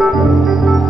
Música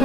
I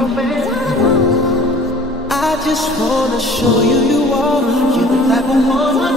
just wanna show you you are you the type of woman.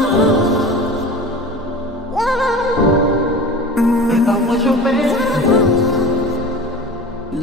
If I was your man,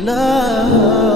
love.